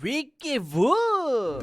Wiki Woo.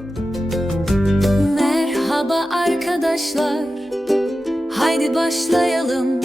Merhaba arkadaşlar. Haydi başlayalım.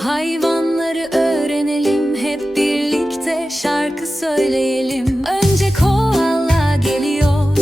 Hayvanları öğrenelim. Hep birlikte şarkı söyleyelim. Önce koala geliyor.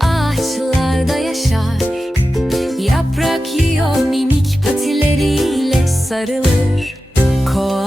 Ağaçlarda yaşar. Yaprak yiyor minik patileriyle sarılır. Koala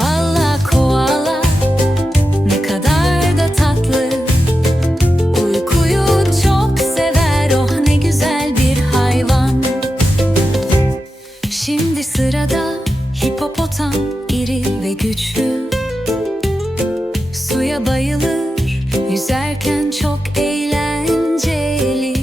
Yüzerken çok eğlenceli.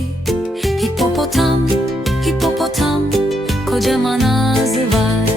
Hipopotam, hipopotam Kocaman ağzı var.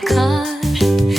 bakar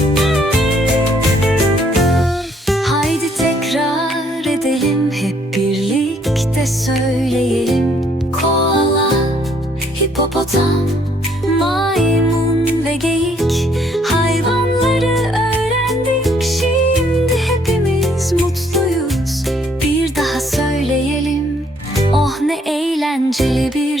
Maymun ve geyik hayvanları öğrendik. Şimdi hepimiz mutluyuz. Bir daha söyleyelim. Oh ne eğlenceli bir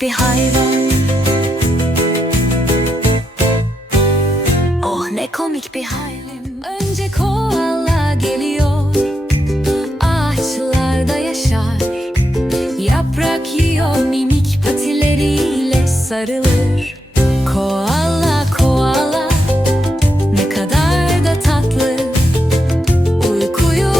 bir hayvan. Oh ne komik bir hayvan. Önce koala geliyor Ağaçlarda yaşar. Yaprak yiyor minik patileriyle sarılır.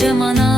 kocaman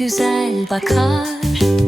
güzel bakar.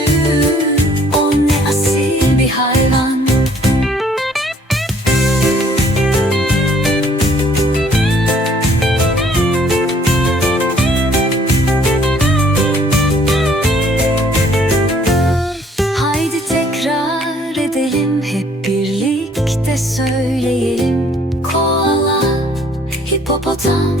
hipopotam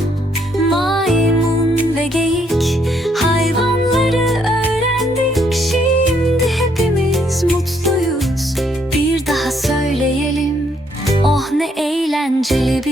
Maymun ve geyik. Hayvanları öğrendik Şimdi hepimiz mutluyuz. Bir daha söyleyelim Oh ne eğlenceli bir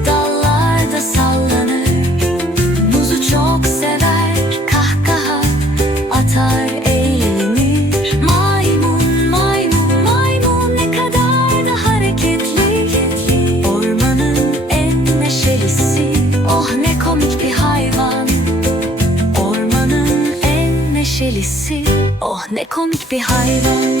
komik bir hayvan.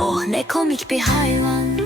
Oh ne komik bir hayvan